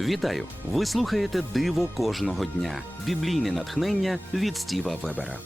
Вітаю! Ви слухаєте Диво кожного дня. Біблійне натхнення від Стіва Вебера.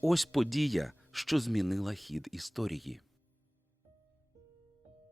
Ось подія, що змінила хід історії.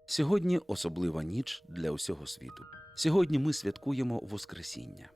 Сьогодні особлива ніч для усього світу. Сьогодні ми святкуємо Воскресіння.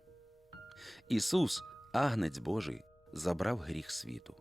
Ісус, агнець Божий, забрав гріх світу.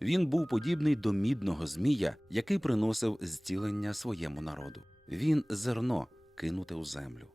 Він був подібний до мідного змія, який приносив зцілення своєму народу. Він зерно кинуте у землю.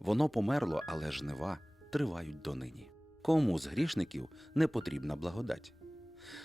Воно померло, але жнива тривають донині. Кому з грішників не потрібна благодать?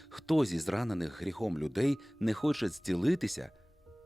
Хто зі зранених гріхом людей не хоче зцілитися,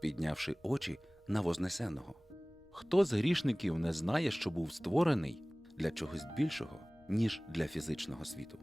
піднявши очі на Вознесеного? Хто з грішників не знає, що був створений для чогось більшого, ніж для фізичного світу?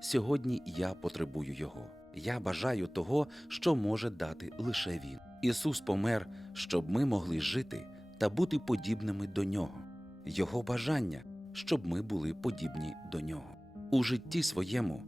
Сьогодні я потребую Його. Я бажаю того, що може дати лише Він. Ісус помер, щоб ми могли жити та бути подібними до Нього. Його бажання, щоб ми були подібні до Нього. У житті своєму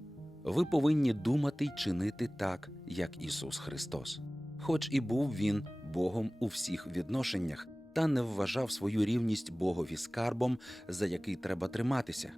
ви повинні думати й чинити так, як Ісус Христос. Хоч і був Він Богом у всіх відношеннях, та не вважав свою рівність Богові скарбом, за який треба триматися.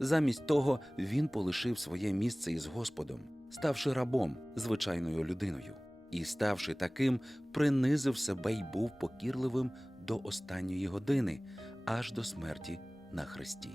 Замість того він полишив своє місце із Господом, ставши рабом, звичайною людиною, і, ставши таким, принизив себе й був покірливим до останньої години, аж до смерті на хресті.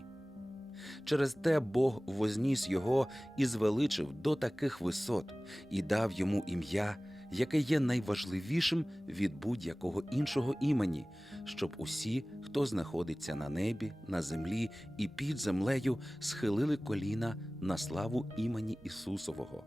Через те Бог возніс його і звеличив до таких висот і дав йому ім'я, яке є найважливішим від будь-якого іншого імені, щоб усі, хто знаходиться на небі, на землі і під землею, схилили коліна на славу імені Ісусового,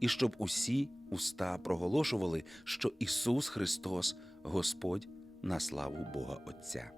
і щоб усі уста проголошували, що Ісус Христос Господь на славу Бога Отця.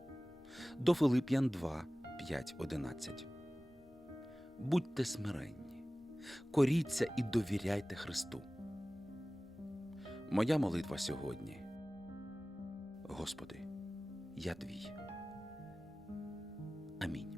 До Филип'ян 2, 5, 11 Будьте смиренні, коріться і довіряйте Христу. Моя молитва сьогодні. Господи, я твій. Амінь.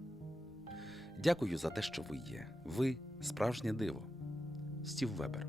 Дякую за те, що ви є. Ви справжнє диво. Стів Вебер.